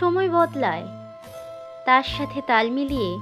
সময় বদলায়। তার সাথে তাল মিলিয়ে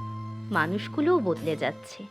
মানুষগুলোও বদলে যাচ্ছে।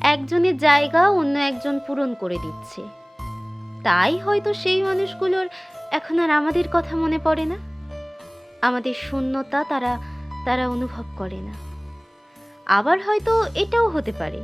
একজনের জায়গা অন্য একজন পূরণ করে দিচ্ছে। তাই হয়তো সেই মানুষগুলোর এখন আর আমাদের কথা মনে পড়ে না। আমাদের শূন্যতা তারা তারা অনুভব করে না। আবার হয়তো এটাও হতে পারে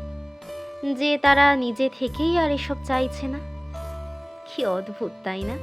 যে তারা নিজে থেকেই আর এসব চাইছে না। কি অদ্ভুত, তাই না?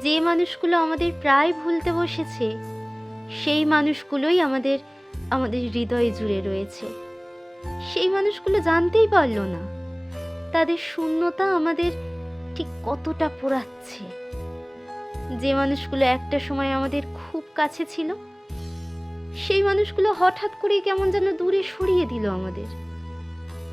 যে মানুষগুলো আমাদের প্রায় ভুলতে বসেছে, সেই মানুষগুলোই আমাদের আমাদের হৃদয়ে জুড়ে রয়েছে। সেই মানুষগুলো জানতেই পারল না, তাদের শূন্যতা আমাদের ঠিক কতটা পোড়াচ্ছে। যে মানুষগুলো একটা সময় আমাদের খুব কাছে ছিল, সেই মানুষগুলো হঠাৎ করে কেমন যেন দূরে সরিয়ে দিল আমাদের।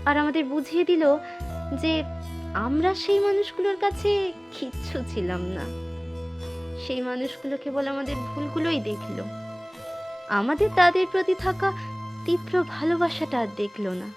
আর আমাদের বুঝিয়ে দিল যে আমরা সেই মানুষগুলোর কাছে কিচ্ছু ছিলাম না। সেই মানুষগুলো কেবল আমাদের ভুলগুলোই দেখল। আমাদের তাদের প্রতি থাকা তীব্র ভালোবাসাটা আর দেখল না।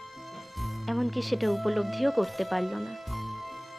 এমনকি সেটা উপলব্ধিও করতে পারল না।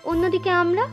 অন্যদিকে আমরা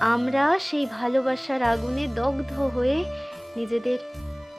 আমরা সেই ভালোবাসার আগুনে দগ্ধ হয়ে নিজেদের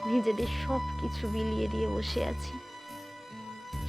নিজেদের সব কিছু বিলিয়ে দিয়ে বসে আছি।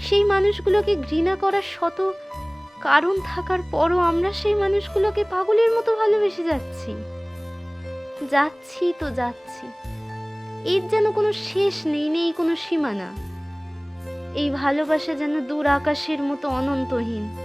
সেই মানুষগুলোকে ঘৃণা করার শত কারণ থাকার পরও আমরা সেই মানুষগুলোকে পাগলের মতো ভালোবেসে যাচ্ছি। যাচ্ছি তো যাচ্ছি। এর যেন কোনো শেষ নেই নেই কোনো সীমানা। এই ভালোবাসা যেন দূর আকাশের মতো অনন্তহীন।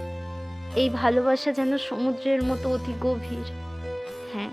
এই ভালোবাসা যেন সমুদ্রের মতো অতি গভীর। হ্যাঁ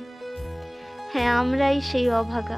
হ্যাঁ আমরাই সেই অভাগা।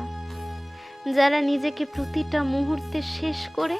যারা নিজেকে প্রতিটা মুহূর্তে শেষ করে,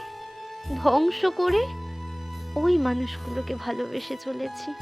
ধ্বংস করে, ওই মানুষগুলোকে ভালোবেসে চলেছি।